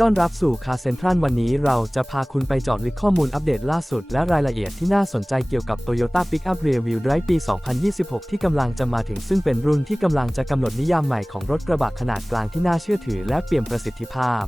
ต้อนรับสู่คาเซนทรัลวันนี้เราจะพาคุณไปเจอดลึกข้อมูลอัปเดตล่าสุด และรายละเอียดที่น่าสนใจเกี่ยวกับ Toyota Pickup Rear Wheel Drive ปี 2026 ที่กำลังจะมาถึงซึ่งเป็นรุ่นที่กำลังจะกำหนดนิยามใหม่ของรถกระบะขนาดกลางที่น่าเชื่อถือและเปี่ยมประสิทธิภาพ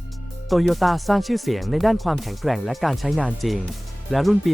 โตโยต้าสร้างชื่อเสียงในด้านความแข็งแกร่งและการใช้งานจริง และรุ่นปี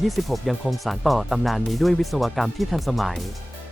2026 ยังคงสานต่อตำนานนี้ด้วยวิศวกรรมที่ทันสมัย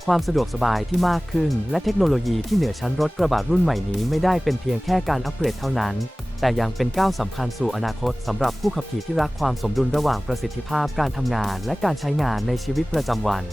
ความสะดวกสบายที่มากขึ้น และเทคโนโลยีที่เหนือชั้นรถกระบะรุ่นใหม่นี้ไม่ได้เป็นเพียงแค่การอัปเกรดเท่านั้น แต่ยังเป็นก้าวสำคัญสู่อนาคตสำหรับผู้ขับขี่ที่รักความสมดุลระหว่างประสิทธิภาพการทำงาน และการใช้งานในชีวิตประจำวัน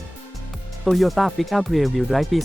Toyota Pickup Rear Wheel Drive ปี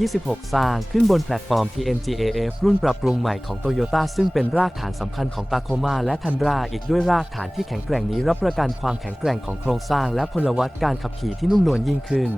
2026 สร้างขึ้นบนแพลตฟอร์ม TNGAF รุ่นปรับปรุงใหม่ของ Toyota ซึ่งเป็นรากฐานสำคัญของ Tacoma และ Tundra อีกด้วยรากฐานที่แข็งแกร่งนี้รับประกันความแข็งแกร่งของโครงสร้างและพลวัตการขับขี่ที่นุ่มนวลยิ่งขึ้น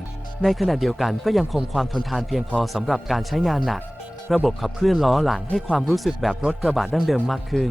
ในขณะเดียวกันก็ยังคงความทนทานเพียงพอสำหรับการใช้งานหนัก ระบบขับเคลื่อนล้อหลังให้ความรู้สึกแบบรถกระบะดั้งเดิมมากขึ้น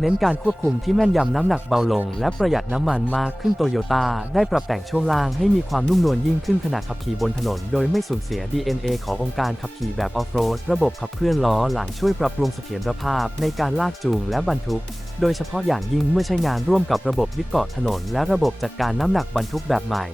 เน้นการควบคุมที่แม่นยำน้ำหนักเบาลง และประหยัดน้ำมันมากขึ้นโตโยต้าได้ปรับแต่งช่วงล่างให้มีความนุ่มนวลยิ่งขึ้นขณะขับขี่บนถนน โดยไม่สูญเสีย DNA ขององค์การขับขี่แบบออฟโรด ระบบขับเคลื่อนล้อหลังช่วยปรับปรุงเสถียรภาพในการลากจูงและบรรทุก โดยเฉพาะอย่างยิ่งเมื่อใช้งานร่วมกับระบบยึดเกาะถนน และระบบจัดการน้ำหนักบรรทุกแบบใหม่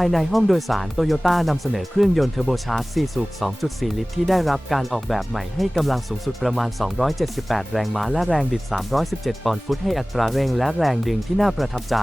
ภายในห้องโดยสารโตโยต้านำเสนอเครื่องยนต์เทอร์โบชาร์จ 4 สูบ 2.4 ลิตร ที่ได้รับการออกแบบใหม่ให้กำลังสูงสุดประมาณ 278 แรงม้าและแรงบิด 317 ปอนด์ฟุต ให้อัตราเร่งและแรงดึงที่น่าประทับใจ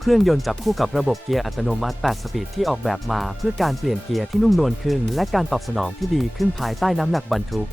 เครื่องยนต์จับคู่กับระบบเกียร์อัตโนมัติ 8 สปีดที่ออกแบบมาเพื่อการเปลี่ยนเกียร์ที่นุ่มนวลขึ้น และการตอบสนองที่ดีขึ้นภายใต้น้ำหนักบรรทุก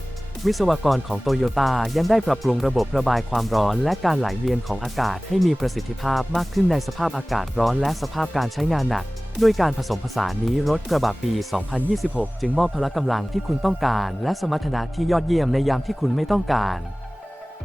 วิศวกรของโตโยต้ายังได้ปรับปรุงระบบระบายความร้อนและการไหลเวียนของอากาศให้มีประสิทธิภาพมากขึ้นในสภาพอากาศร้อนและสภาพการใช้งานหนัก ด้วยการผสมผสานนี้รถกระบะปี 2026 จึงมอบพละกำลังที่คุณต้องการ และสมรรถนะที่ยอดเยี่ยมในยามที่คุณไม่ต้องการ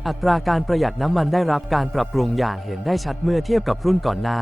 อัตราการประหยัดน้ำมันได้รับการปรับปรุงอย่างเห็นได้ชัดเมื่อเทียบกับรุ่นก่อนหน้า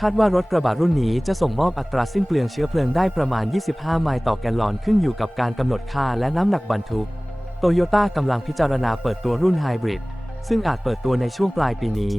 คาดว่ารถกระบะรุ่นนี้จะส่งมอบอัตราสิ้นเปลืองเชื้อเพลิงได้ประมาณ 25 ไมล์ต่อแกลลอนขึ้นอยู่กับการกำหนดค่าและน้ำหนักบรรทุก โตโยต้ากำลังพิจารณาเปิดตัวรุ่นไฮบริดซึ่งอาจเปิดตัวในช่วงปลายปีนี้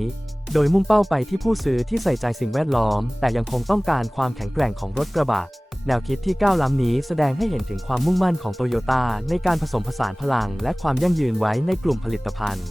โดยมุ่งเป้าไปที่ผู้ซื้อที่ใส่ใจสิ่งแวดล้อม แต่ยังคงต้องการความแข็งแกร่งของรถกระบะ แนวคิดที่ก้าวล้ำนี้แสดงให้เห็นถึงความมุ่งมั่นของโตโยต้าในการผสมผสานพลัง และความยั่งยืนไว้ในกลุ่มผลิตภัณฑ์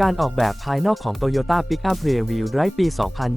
การออกแบบภายนอกของ Toyota Pickup Rear Wheel Drive ปี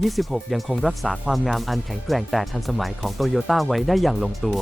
2026 ยังคงรักษาความงามอันแข็งแกร่งแต่ทันสมัยของ Toyota ไว้ได้อย่างลงตัว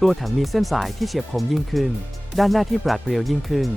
ตัวถังมีเส้นสายที่เฉียบคมยิ่งขึ้น ด้านหน้าที่ปราดเปรียวยิ่งขึ้น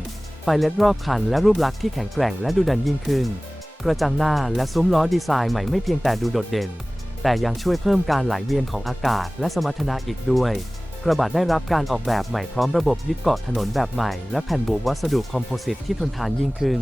ไฟเล็ดรอบคันและรูปลักษณ์ที่แข็งแกร่งและดูดันยิ่งขึ้น กระจังหน้าและซุ้มล้อดีไซน์ใหม่ไม่เพียงแต่ดูโดดเด่น แต่ยังช่วยเพิ่มการไหลเวียนของอากาศและสมรรถนะอีกด้วย กระบะได้รับการออกแบบใหม่พร้อมระบบยึดเกาะถนนแบบใหม่ และแผ่นบุวัสดุคอมโพสิตที่ทนทานยิ่งขึ้น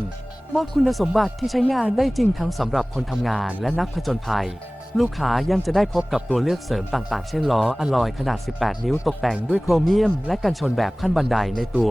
มอบคุณสมบัติที่ใช้งานได้จริงทั้งสำหรับคนทำงานและนักผจญภัยลูกค้ายังจะได้พบกับตัวเลือกเสริมต่างๆ เช่นล้ออะลอยขนาด 18 นิ้วตกแต่งด้วยโครเมียม และกันชนแบบขั้นบันไดในตัว